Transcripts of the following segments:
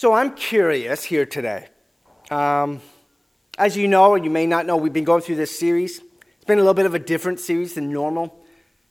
So I'm curious here today. Um, as you know, or you may not know, we've been going through this series. It's been a little bit of a different series than normal.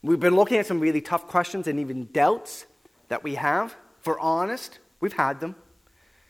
We've been looking at some really tough questions and even doubts that we have. For honest, we've had them.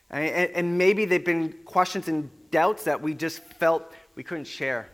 And, and maybe they've been questions and doubts that we just felt we couldn't share.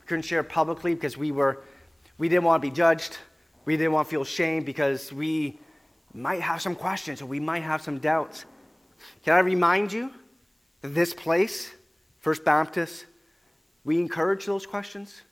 We couldn't share publicly because we were we didn't want to be judged. We didn't want to feel shame because we might have some questions or we might have some doubts. Can I remind you that this place, First Baptist, we encourage those questions.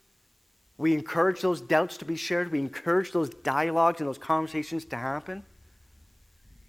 We encourage those doubts to be shared. We encourage those dialogues and those conversations to happen.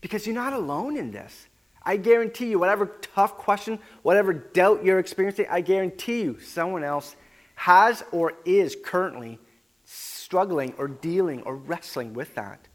Because you're not alone in this. I guarantee you, whatever tough question, whatever doubt you're experiencing, I guarantee you someone else has or is currently struggling or dealing or wrestling with that.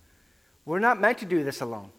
We're not meant to do this alone.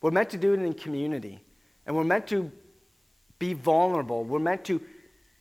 We're meant to do it in community. And we're meant to be vulnerable. We're meant to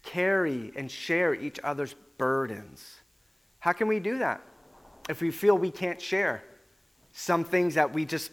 carry and share each other's burdens. How can we do that? If we feel we can't share some things that we just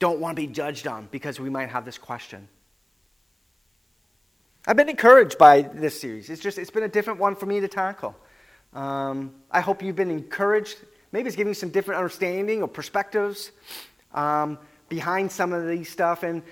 don't want to be judged on because we might have this question. I've been encouraged by this series. It's just, it's been a different one for me to tackle. Um, I hope you've been encouraged. Maybe it's giving you some different understanding or perspectives um, behind some of these stuff. And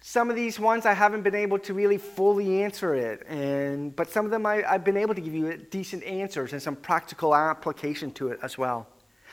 some of these ones I haven't been able to really fully answer it, and, but some of them I, I've been able to give you decent answers and some practical application to it as well.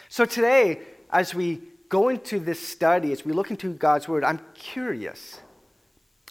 So today, as we go into this study, as we look into God's Word, I'm curious.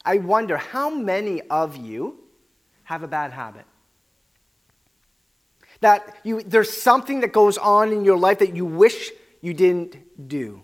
I wonder how many of you have a bad habit? That you, there's something that goes on in your life that you wish you didn't do.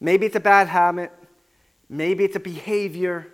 Maybe it's a bad habit. Maybe it's a behavior.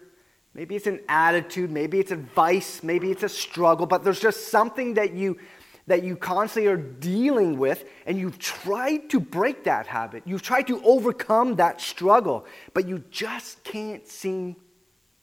Maybe it's an attitude. Maybe it's advice. Maybe it's a struggle. But there's just something that you, that you constantly are dealing with, and you've tried to break that habit. You've tried to overcome that struggle, but you just can't seem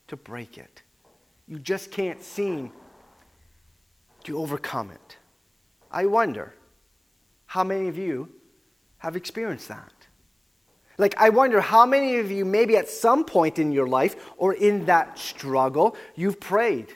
to break it. You just can't seem to overcome it. I wonder how many of you have experienced that. Like, I wonder how many of you, maybe at some point in your life or in that struggle, you've prayed.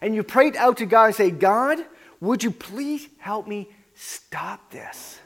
And you prayed out to God and say, God, would you please help me stop this?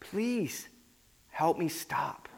Please help me stop.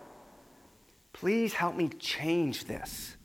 Please help me change this.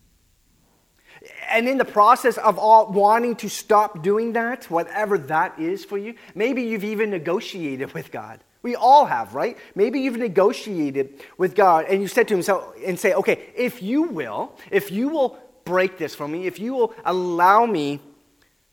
And in the process of all wanting to stop doing that, whatever that is for you, maybe you've even negotiated with God. We all have, right? Maybe you've negotiated with God and you said to him so, and say, okay, if you will, if you will break this for me, if you will allow me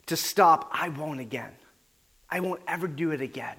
to stop, I won't again. I won't ever do it again.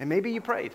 And maybe you prayed.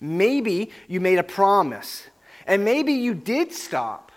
Maybe you made a promise. And maybe you did stop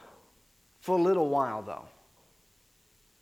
for a little while, though.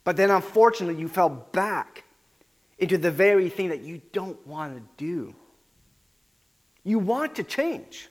But then unfortunately, you fell back into the very thing that you don't want to do. You want to change.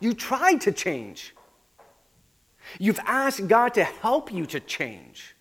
You try to change. You've asked God to help you to change.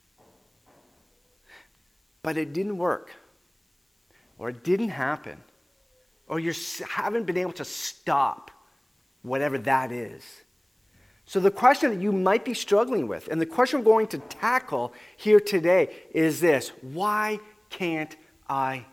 But it didn't work, or it didn't happen, or you haven't been able to stop whatever that is. So, the question that you might be struggling with, and the question we're going to tackle here today is this why can't I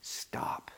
stop?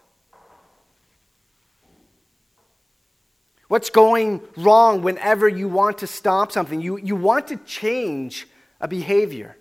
What's going wrong whenever you want to stop something? You, you want to change a behavior,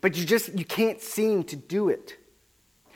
but you just you can't seem to do it.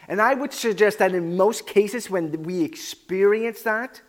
And I would suggest that in most cases when we experience that,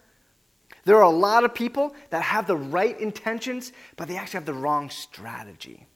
there are a lot of people that have the right intentions, but they actually have the wrong strategy.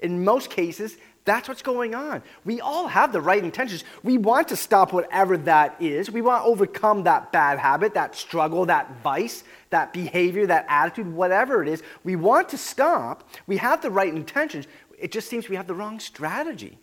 In most cases, that's what's going on. We all have the right intentions. We want to stop whatever that is. We want to overcome that bad habit, that struggle, that vice, that behavior, that attitude, whatever it is. We want to stop. We have the right intentions. It just seems we have the wrong strategy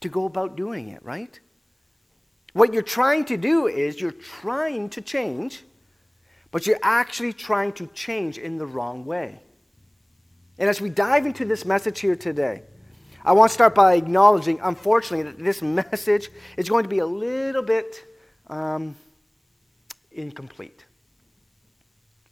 to go about doing it, right? What you're trying to do is you're trying to change, but you're actually trying to change in the wrong way. And as we dive into this message here today, I want to start by acknowledging, unfortunately, that this message is going to be a little bit um, incomplete.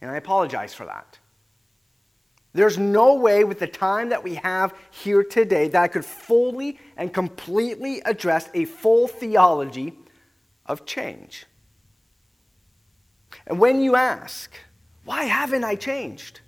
And I apologize for that. There's no way with the time that we have here today that I could fully and completely address a full theology of change. And when you ask, why haven't I changed?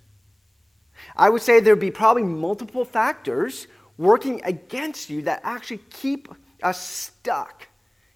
I would say there'd be probably multiple factors working against you that actually keep us stuck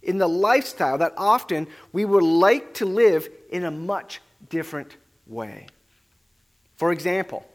in the lifestyle that often we would like to live in a much different way. For example,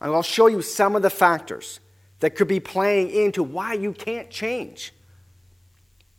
I'll show you some of the factors that could be playing into why you can't change.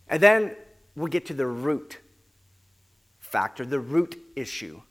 And then we'll get to the root factor, the root issue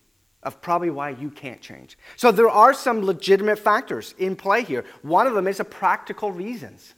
of probably why you can't change. So there are some legitimate factors in play here. One of them is a practical reasons.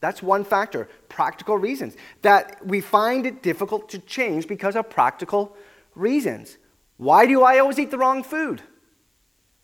That's one factor, practical reasons. That we find it difficult to change because of practical reasons. Why do I always eat the wrong food?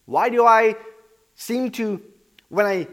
Why do I seem to, when I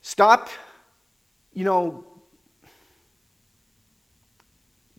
stop, you know,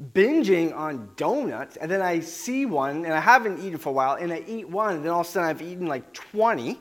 binging on donuts, and then I see one, and I haven't eaten for a while, and I eat one, and then all of a sudden I've eaten like 20.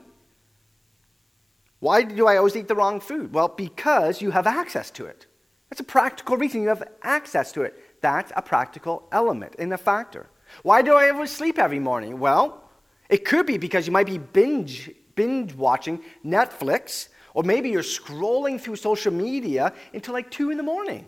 Why do I always eat the wrong food? Well, because you have access to it. That's a practical reason you have access to it. That's a practical element and a factor. Why do I always sleep every morning? Well, it could be because you might be binge, binge watching Netflix, or maybe you're scrolling through social media until like 2 in the morning.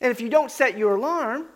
And if you don't set your alarm,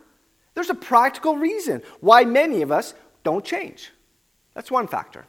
there's a practical reason why many of us don't change. That's one factor.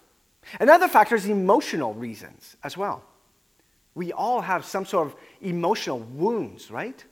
Another factor is emotional reasons as well. We all have some sort of emotional wounds, right?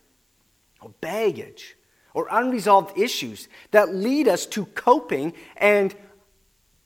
Or baggage, or unresolved issues that lead us to coping and,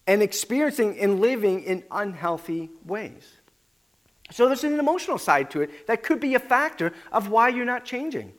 and experiencing and living in unhealthy ways. So there's an emotional side to it that could be a factor of why you're not changing.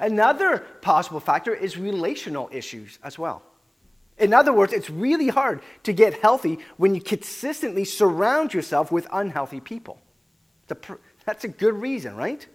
Another possible factor is relational issues as well. In other words, it's really hard to get healthy when you consistently surround yourself with unhealthy people. That's a good reason, right?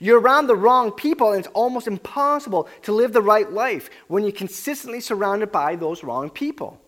You're around the wrong people, and it's almost impossible to live the right life when you're consistently surrounded by those wrong people.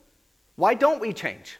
Why don't we change?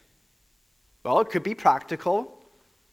Well, it could be practical,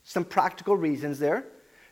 some practical reasons there.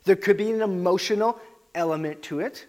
There could be an emotional element to it.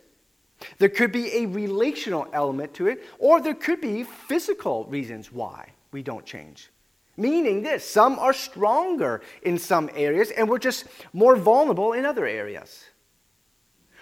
There could be a relational element to it, or there could be physical reasons why we don't change. Meaning this some are stronger in some areas, and we're just more vulnerable in other areas.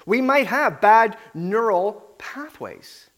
We might have bad neural pathways,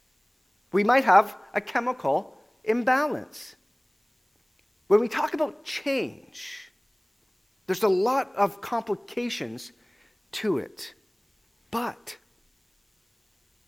we might have a chemical imbalance. When we talk about change, there's a lot of complications to it. But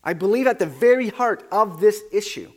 I believe at the very heart of this issue,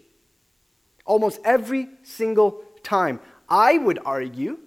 almost every single time, I would argue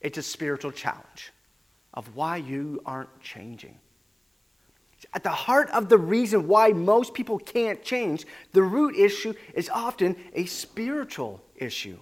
it's a spiritual challenge of why you aren't changing. At the heart of the reason why most people can't change, the root issue is often a spiritual issue.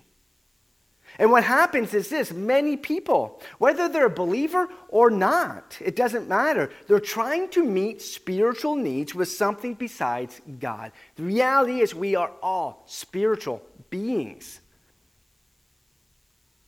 And what happens is this many people, whether they're a believer or not, it doesn't matter. They're trying to meet spiritual needs with something besides God. The reality is, we are all spiritual beings.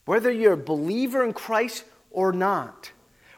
Whether you're a believer in Christ or not,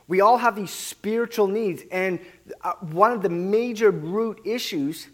we all have these spiritual needs. And uh, one of the major root issues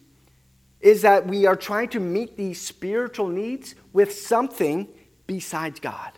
is that we are trying to meet these spiritual needs with something besides God.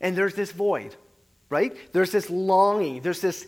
And there's this void, right? There's this longing, there's this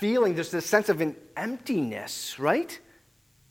feeling, there's this sense of an emptiness, right?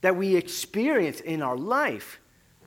That we experience in our life.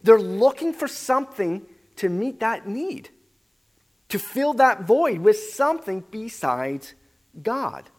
They're looking for something to meet that need, to fill that void with something besides God,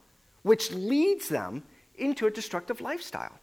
which leads them into a destructive lifestyle.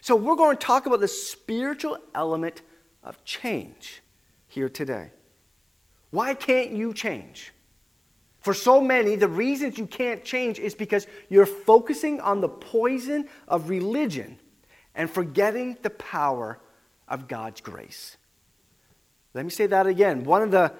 So, we're going to talk about the spiritual element of change here today. Why can't you change? For so many, the reasons you can't change is because you're focusing on the poison of religion and forgetting the power of God's grace. Let me say that again. One of the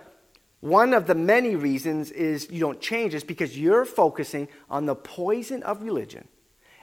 one of the many reasons is you don't change is because you're focusing on the poison of religion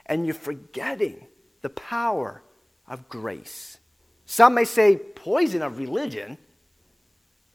and you're forgetting the power of grace. Some may say poison of religion.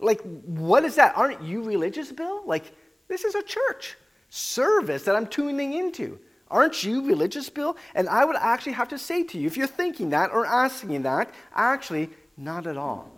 Like, what is that? Aren't you religious, Bill? Like, this is a church service that I'm tuning into. Aren't you religious, Bill? And I would actually have to say to you, if you're thinking that or asking that, actually, not at all.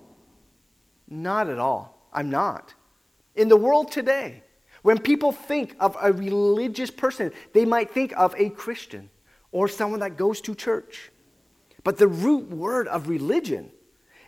Not at all. I'm not. In the world today, when people think of a religious person, they might think of a Christian or someone that goes to church. But the root word of religion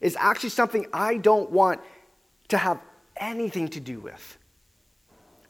is actually something I don't want to have anything to do with.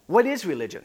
What is religion?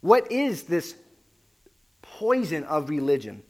What is this poison of religion?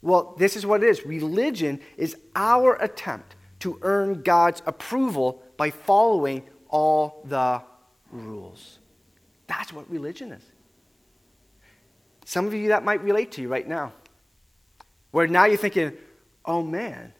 Well, this is what it is religion is our attempt to earn God's approval by following all the rules. That's what religion is. Some of you that might relate to you right now, where now you're thinking, oh man,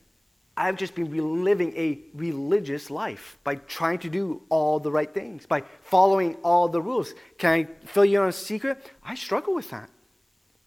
I've just been living a religious life by trying to do all the right things, by following all the rules. Can I fill you on a secret? I struggle with that.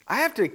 I have to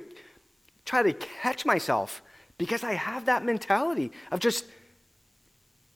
try to catch myself because I have that mentality of just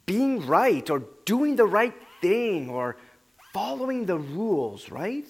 being right or doing the right thing or following the rules, right?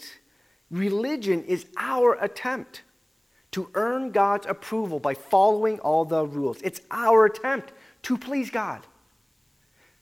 Religion is our attempt to earn God's approval by following all the rules. It's our attempt to please God,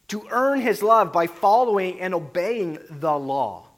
to earn His love by following and obeying the law.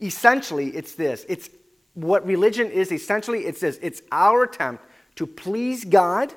Essentially, it's this. It's what religion is essentially it's this. It's our attempt to please God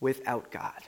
without God.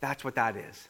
That's what that is.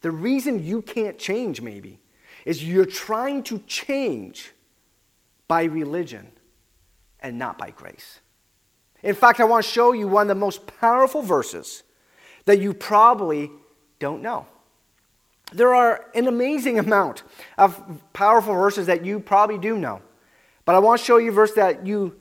The reason you can't change, maybe, is you're trying to change by religion and not by grace. In fact, I want to show you one of the most powerful verses that you probably don't know. There are an amazing amount of powerful verses that you probably do know. But I want to show you a verse that you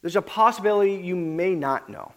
there's a possibility you may not know.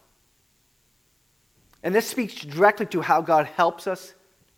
And this speaks directly to how God helps us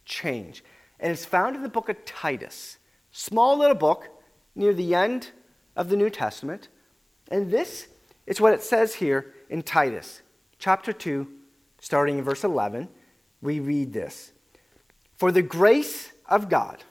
change. And it's found in the book of Titus. Small little book near the end of the New Testament. And this is what it says here in Titus, chapter 2, starting in verse 11. We read this For the grace of God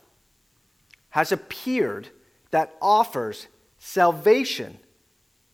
has appeared that offers salvation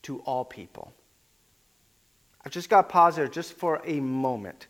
to all people. I've just got to pause there just for a moment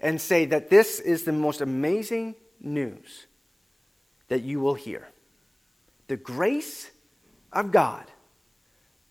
and say that this is the most amazing news that you will hear. The grace of God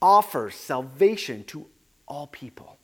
offers salvation to all people.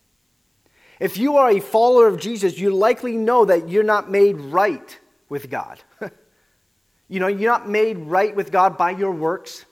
If you are a follower of Jesus, you likely know that you're not made right with God. you know, you're not made right with God by your works,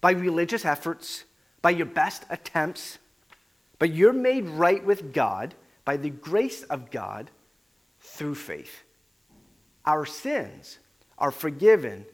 by religious efforts, by your best attempts, but you're made right with God by the grace of God through faith. Our sins are forgiven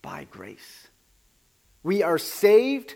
by grace. We are saved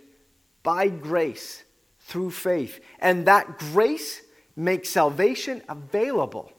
by grace through faith. And that grace makes salvation available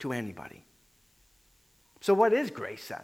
to anybody. So, what is grace then?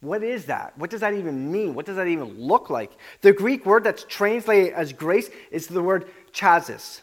What is that? What does that even mean? What does that even look like? The Greek word that's translated as grace is the word charis.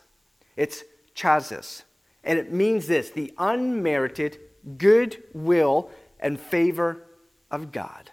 It's charis. And it means this the unmerited goodwill and favor of God.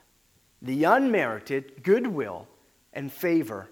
The unmerited goodwill and favor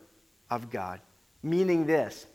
of God. Meaning this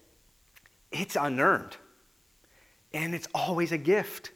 it's unearned, and it's always a gift.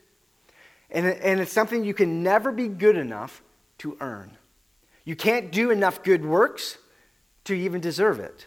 And, and it's something you can never be good enough to earn. You can't do enough good works to even deserve it.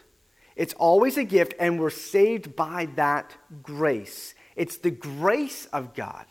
It's always a gift, and we're saved by that grace. It's the grace of God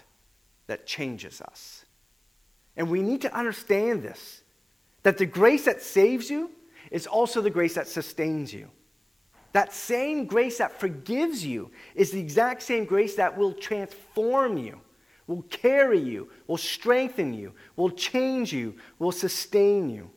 that changes us. And we need to understand this that the grace that saves you is also the grace that sustains you. That same grace that forgives you is the exact same grace that will transform you, will carry you, will strengthen you, will change you, will sustain you.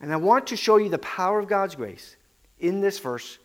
And I want to show you the power of God's grace in this verse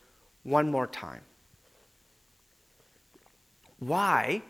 one more time. Why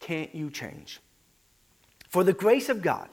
can't you change? For the grace of God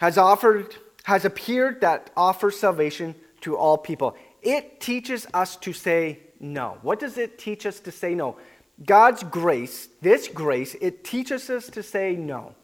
has offered has appeared that offers salvation to all people. It teaches us to say no. What does it teach us to say no? God's grace, this grace, it teaches us to say no.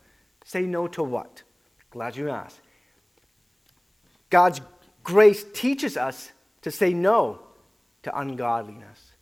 Say no to what? Glad you asked. God's grace teaches us to say no to ungodliness.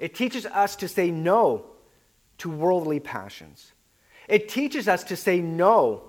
It teaches us to say no to worldly passions. It teaches us to say no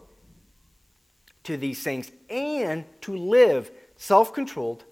to these things and to live self controlled,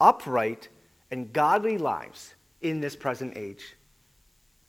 upright, and godly lives in this present age.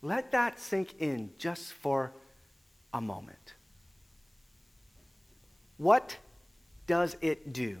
Let that sink in just for a moment. What does it do?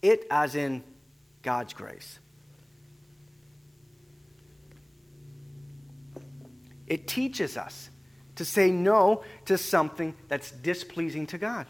It, as in God's grace. It teaches us to say no to something that's displeasing to God.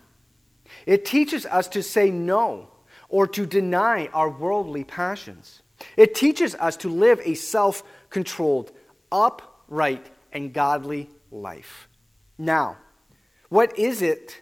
It teaches us to say no or to deny our worldly passions. It teaches us to live a self controlled, upright, and godly life. Now, what is it?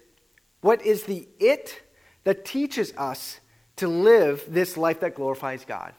What is the it that teaches us to live this life that glorifies God?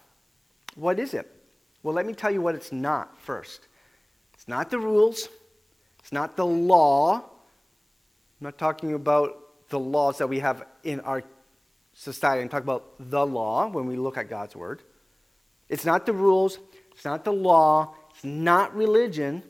What is it? Well, let me tell you what it's not first. It's not the rules, it's not the law. I'm not talking about the laws that we have in our society. I'm talking about the law when we look at God's word. It's not the rules, it's not the law, it's not religion,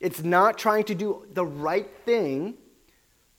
it's not trying to do the right thing.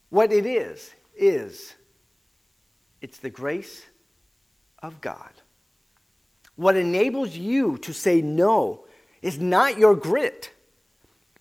What it is, is it's the grace of God. What enables you to say no is not your grit,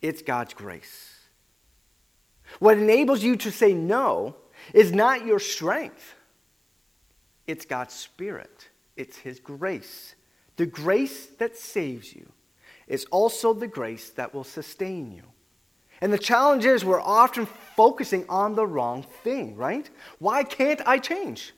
it's God's grace. What enables you to say no is not your strength, it's God's Spirit, it's His grace. The grace that saves you is also the grace that will sustain you. And the challenge is we're often focusing on the wrong thing, right? Why can't I change?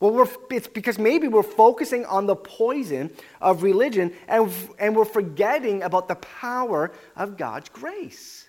Well, it's because maybe we're focusing on the poison of religion and, and we're forgetting about the power of God's grace.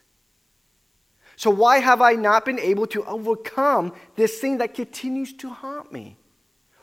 So, why have I not been able to overcome this thing that continues to haunt me?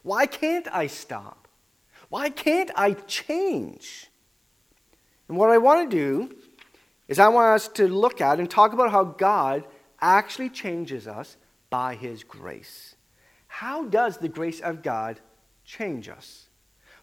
Why can't I stop? Why can't I change? And what I want to do is, I want us to look at and talk about how God actually changes us by His grace. How does the grace of God change us?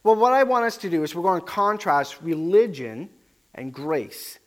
Well, what I want us to do is we're going to contrast religion and grace.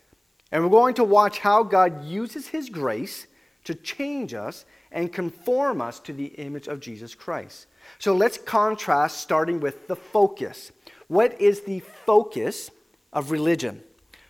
And we're going to watch how God uses His grace to change us and conform us to the image of Jesus Christ. So let's contrast starting with the focus. What is the focus of religion?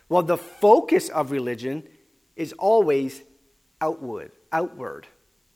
Well, the focus of religion is always outward, outward.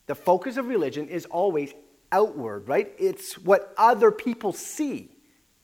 The focus of religion is always outward, right? It's what other people see,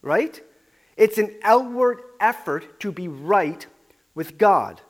right? It's an outward effort to be right with God.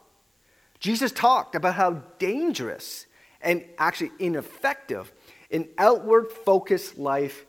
Jesus talked about how dangerous and actually ineffective an outward focused life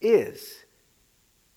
is.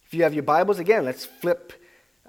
If you have your Bibles, again, let's flip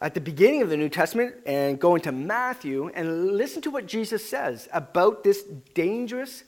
at the beginning of the New Testament and go into Matthew and listen to what Jesus says about this dangerous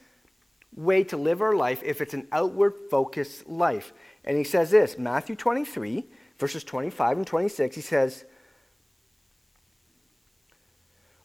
way to live our life if it's an outward focused life. And he says this Matthew 23, verses 25 and 26, he says,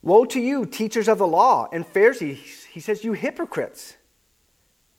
Woe to you, teachers of the law and Pharisees. He says, You hypocrites.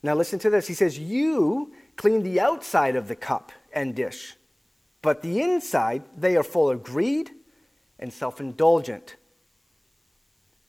Now listen to this. He says, You clean the outside of the cup and dish, but the inside they are full of greed and self indulgent.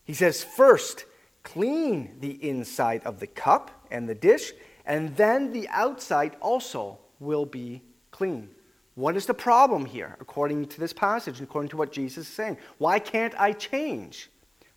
He says, First, clean the inside of the cup and the dish, and then the outside also will be clean. What is the problem here, according to this passage, according to what Jesus is saying? Why can't I change?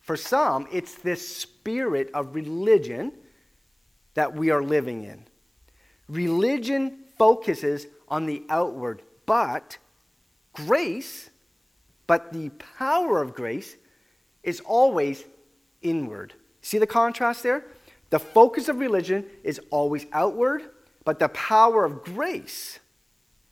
For some, it's this spirit of religion that we are living in. Religion focuses on the outward, but grace, but the power of grace is always inward. See the contrast there? The focus of religion is always outward, but the power of grace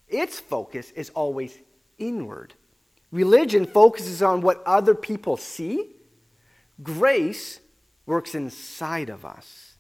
its focus is always inward. Religion focuses on what other people see, grace works inside of us.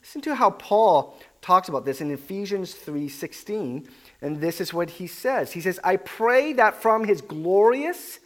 Listen to how Paul talks about this in Ephesians 3:16, and this is what he says. He says, "I pray that from his glorious,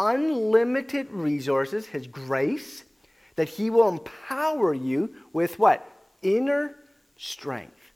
unlimited resources, His grace, that He will empower you with what? Inner strength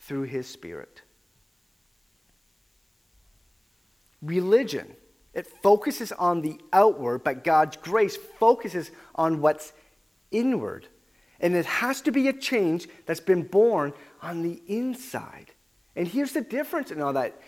through His Spirit. Religion, it focuses on the outward, but God's grace focuses on what's inward. And it has to be a change that's been born on the inside. And here's the difference in all that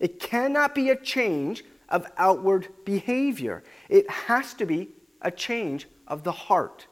it cannot be a change of outward behavior, it has to be a change of the heart.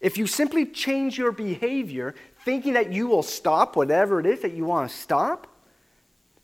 If you simply change your behavior thinking that you will stop whatever it is that you want to stop,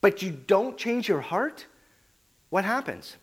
but you don't change your heart, what happens?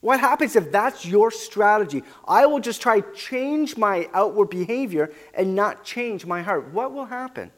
What happens if that's your strategy? I will just try to change my outward behavior and not change my heart. What will happen?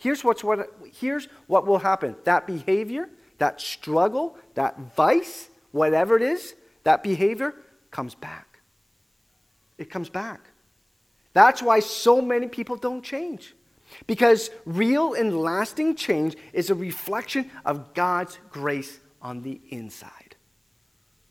Here's, what's what, here's what will happen that behavior, that struggle, that vice, whatever it is, that behavior comes back. It comes back. That's why so many people don't change. Because real and lasting change is a reflection of God's grace on the inside.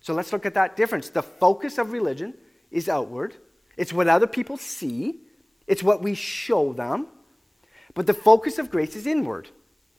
So let's look at that difference. The focus of religion is outward, it's what other people see, it's what we show them. But the focus of grace is inward.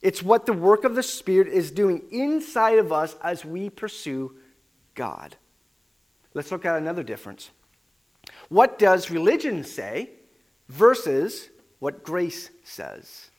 It's what the work of the Spirit is doing inside of us as we pursue God. Let's look at another difference. What does religion say versus what grace says?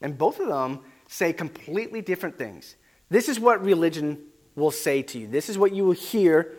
And both of them say completely different things. This is what religion will say to you. This is what you will hear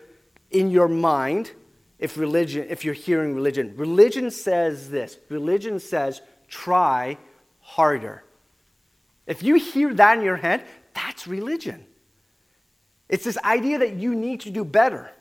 in your mind if religion if you're hearing religion. Religion says this. Religion says try harder. If you hear that in your head, that's religion. It's this idea that you need to do better.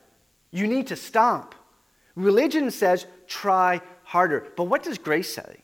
You need to stop. Religion says try harder. But what does grace say?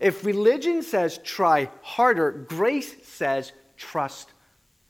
If religion says try harder, grace says trust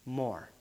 more.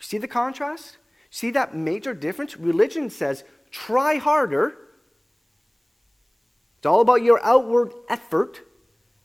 See the contrast? See that major difference? Religion says try harder. It's all about your outward effort.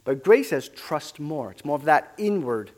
But grace says trust more. It's more of that inward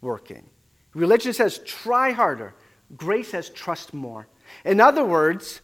working. Religion says try harder. Grace says trust more. In other words,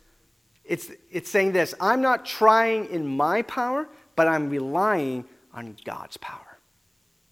it's, it's saying this I'm not trying in my power, but I'm relying on God's power.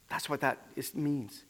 That's what that is, means.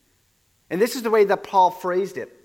And this is the way that Paul phrased it.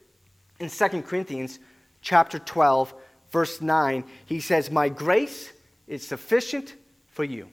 In 2 Corinthians chapter 12, verse 9, he says, My grace is sufficient for you.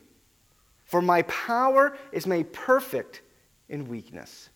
For my power is made perfect in weakness.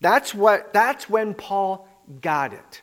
That's, what, that's when Paul got it.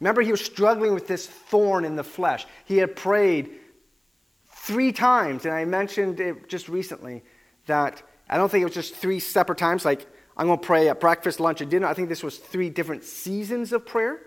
Remember, he was struggling with this thorn in the flesh. He had prayed three times, and I mentioned it just recently that I don't think it was just three separate times, like I'm going to pray at breakfast, lunch, and dinner. I think this was three different seasons of prayer.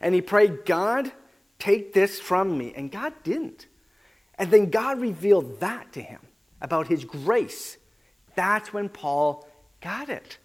And he prayed, God, take this from me. And God didn't. And then God revealed that to him about his grace. That's when Paul got it.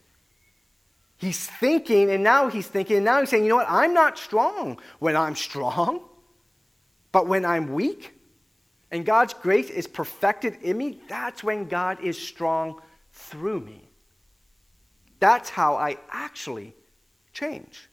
He's thinking, and now he's thinking, and now he's saying, you know what? I'm not strong when I'm strong, but when I'm weak, and God's grace is perfected in me, that's when God is strong through me. That's how I actually change.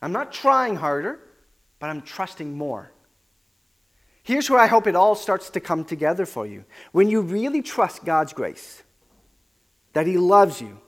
I'm not trying harder, but I'm trusting more. Here's where I hope it all starts to come together for you. When you really trust God's grace, that He loves you,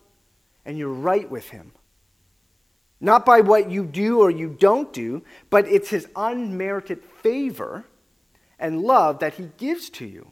and you're right with Him. Not by what you do or you don't do, but it's His unmerited favor and love that He gives to you.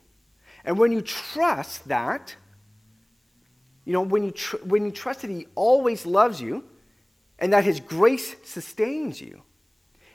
And when you trust that, you know, when you, tr- when you trust that He always loves you and that His grace sustains you,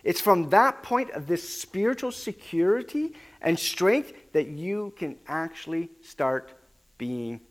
it's from that point of this spiritual security and strength that you can actually start being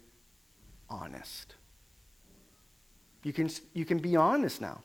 honest. You can, you can be honest now.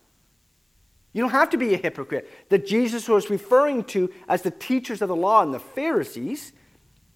You don't have to be a hypocrite. That Jesus was referring to as the teachers of the law and the Pharisees,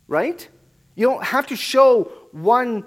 right? You don't have to show one,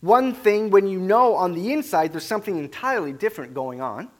one thing when you know on the inside there's something entirely different going on.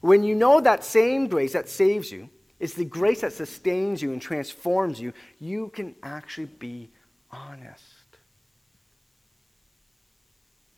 When you know that same grace that saves you is the grace that sustains you and transforms you, you can actually be honest.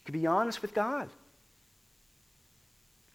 You can be honest with God.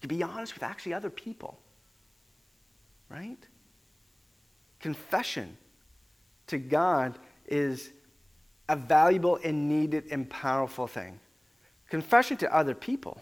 You can be honest with actually other people. Right? Confession to God is a valuable and needed and powerful thing. Confession to other people.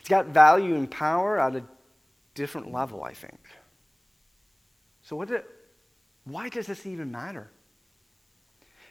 It's got value and power at a different level, I think. So, what did, why does this even matter?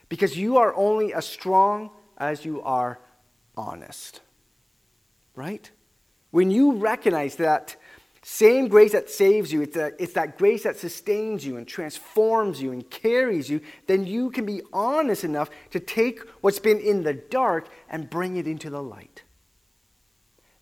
Because you are only as strong as you are honest. Right? When you recognize that same grace that saves you, it's, a, it's that grace that sustains you and transforms you and carries you, then you can be honest enough to take what's been in the dark and bring it into the light.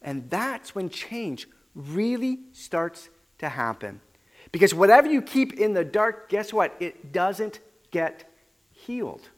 And that's when change really starts to happen. Because whatever you keep in the dark, guess what? It doesn't get healed.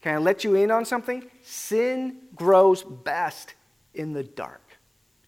Can I let you in on something? Sin grows best in the dark,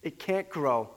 it can't grow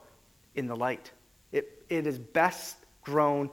in the light. It, it is best grown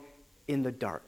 in the dark.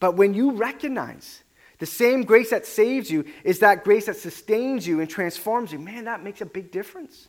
But when you recognize the same grace that saves you is that grace that sustains you and transforms you, man, that makes a big difference.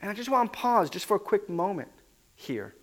And I just want to pause just for a quick moment here.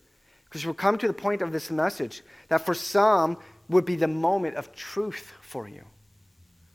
Because we'll come to the point of this message that for some would be the moment of truth for you,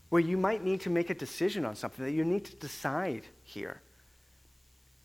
where you might need to make a decision on something that you need to decide here.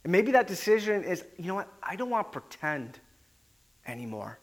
And maybe that decision is, you know what, I don't want to pretend anymore.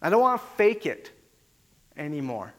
I don't want to fake it anymore.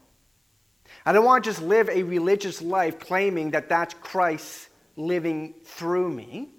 I don't want to just live a religious life claiming that that's Christ living through me.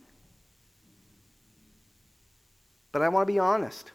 But I want to be honest.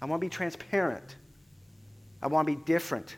I want to be transparent. I want to be different.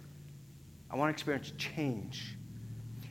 I want to experience change.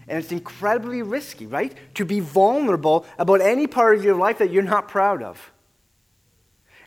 And it's incredibly risky, right? To be vulnerable about any part of your life that you're not proud of.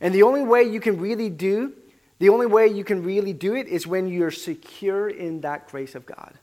And the only way you can really do, the only way you can really do it is when you're secure in that grace of God.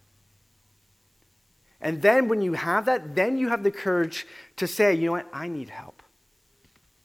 And then when you have that, then you have the courage to say, you know what, I need help.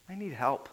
I need help.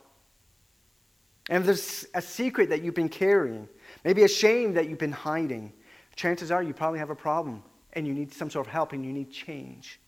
And if there's a secret that you've been carrying, maybe a shame that you've been hiding, chances are you probably have a problem and you need some sort of help and you need change.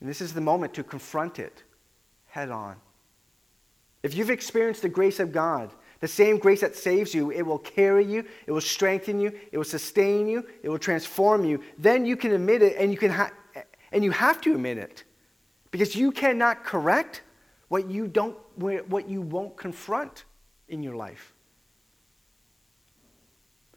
And this is the moment to confront it head on. If you've experienced the grace of God, the same grace that saves you, it will carry you, it will strengthen you, it will sustain you, it will transform you. Then you can admit it and you can ha- and you have to admit it. Because you cannot correct what you don't what you won't confront in your life.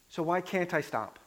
So why can't I stop?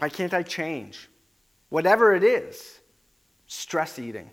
Why can't I change? Whatever it is, stress eating,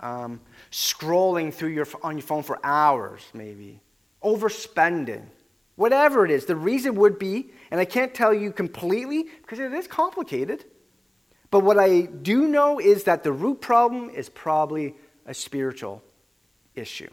um, scrolling through your, on your phone for hours, maybe, overspending, whatever it is. The reason would be, and I can't tell you completely because it is complicated, but what I do know is that the root problem is probably a spiritual issue.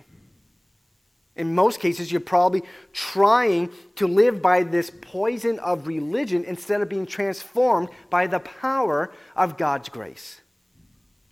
In most cases, you're probably trying to live by this poison of religion instead of being transformed by the power of God's grace.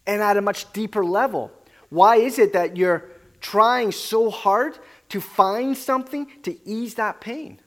And at a much deeper level. Why is it that you're trying so hard to find something to ease that pain?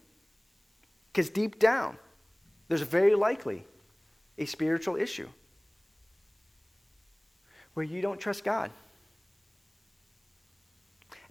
Because deep down, there's very likely a spiritual issue where you don't trust God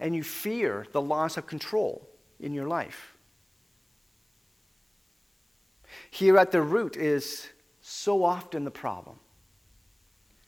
and you fear the loss of control in your life. Here at the root is so often the problem.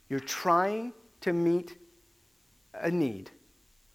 You're trying to meet a need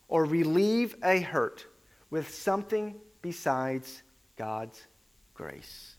or relieve a hurt with something besides God's grace.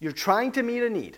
You're trying to meet a need,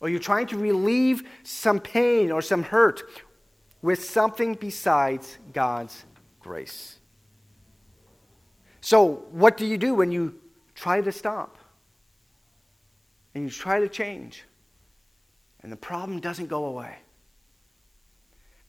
or you're trying to relieve some pain or some hurt with something besides God's grace. So, what do you do when you try to stop and you try to change and the problem doesn't go away?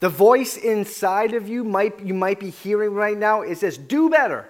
The voice inside of you might you might be hearing right now is this do better.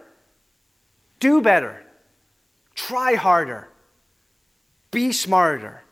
Do better. Try harder. Be smarter.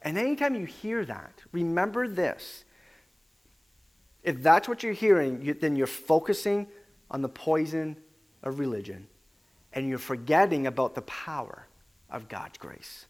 And anytime you hear that, remember this if that's what you're hearing, you, then you're focusing on the poison of religion and you're forgetting about the power of God's grace.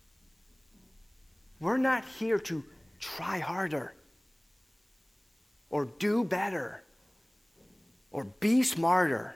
We're not here to try harder or do better or be smarter,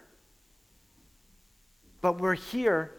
but we're here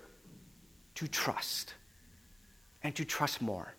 to trust and to trust more.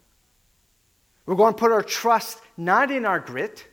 We're going to put our trust not in our grit,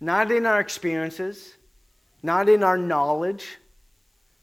not in our experiences, not in our knowledge,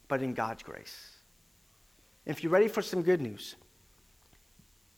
but in God's grace. If you're ready for some good news,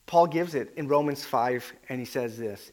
Paul gives it in Romans 5, and he says this.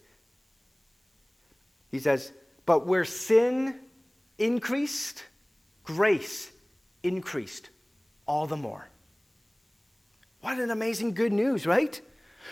He says, But where sin increased, grace increased all the more. What an amazing good news, right?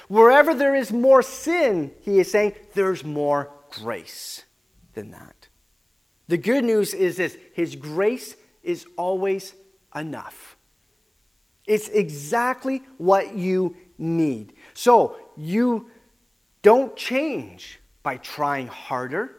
Wherever there is more sin, he is saying, there's more grace than that. The good news is this His grace is always enough. It's exactly what you need. So you don't change by trying harder,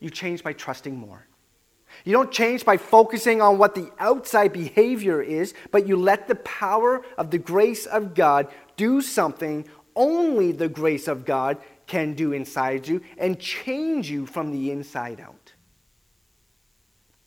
you change by trusting more. You don't change by focusing on what the outside behavior is, but you let the power of the grace of God do something only the grace of God can do inside you and change you from the inside out.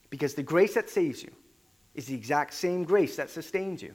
Because the grace that saves you is the exact same grace that sustains you,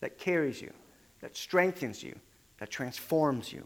that carries you, that strengthens you, that transforms you.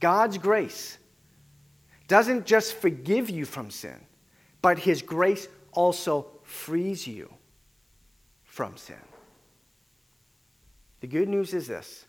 God's grace doesn't just forgive you from sin, but His grace also frees you from sin. The good news is this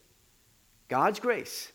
God's grace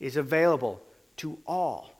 is available to all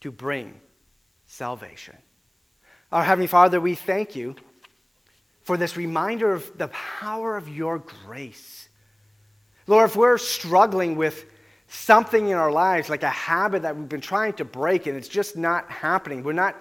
to bring salvation. Our Heavenly Father, we thank you for this reminder of the power of your grace. Lord, if we're struggling with something in our lives, like a habit that we've been trying to break and it's just not happening, we're not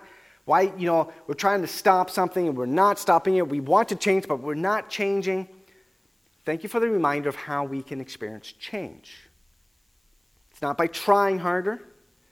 why, you know, we're trying to stop something and we're not stopping it. We want to change, but we're not changing. Thank you for the reminder of how we can experience change. It's not by trying harder,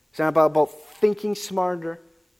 it's not about, about thinking smarter,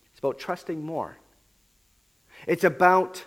it's about trusting more. It's about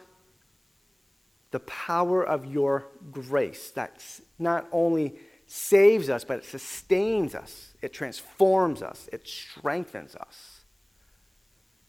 the power of your grace that not only saves us, but it sustains us, it transforms us, it strengthens us.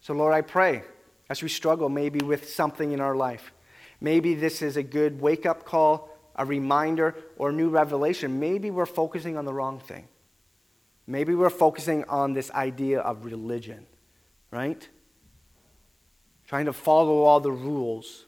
So, Lord, I pray as we struggle maybe with something in our life, maybe this is a good wake up call, a reminder, or a new revelation. Maybe we're focusing on the wrong thing. Maybe we're focusing on this idea of religion, right? Trying to follow all the rules,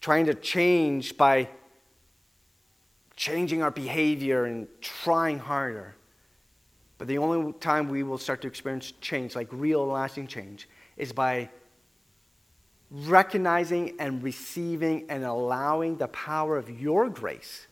trying to change by changing our behavior and trying harder. But the only time we will start to experience change, like real lasting change, is by recognizing and receiving and allowing the power of your grace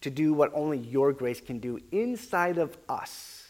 to do what only your grace can do inside of us.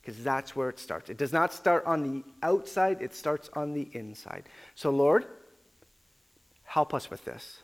Because that's where it starts. It does not start on the outside, it starts on the inside. So, Lord, help us with this.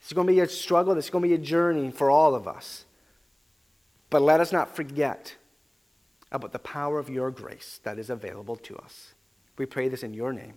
It's going to be a struggle, it's going to be a journey for all of us. But let us not forget about the power of your grace that is available to us. We pray this in your name.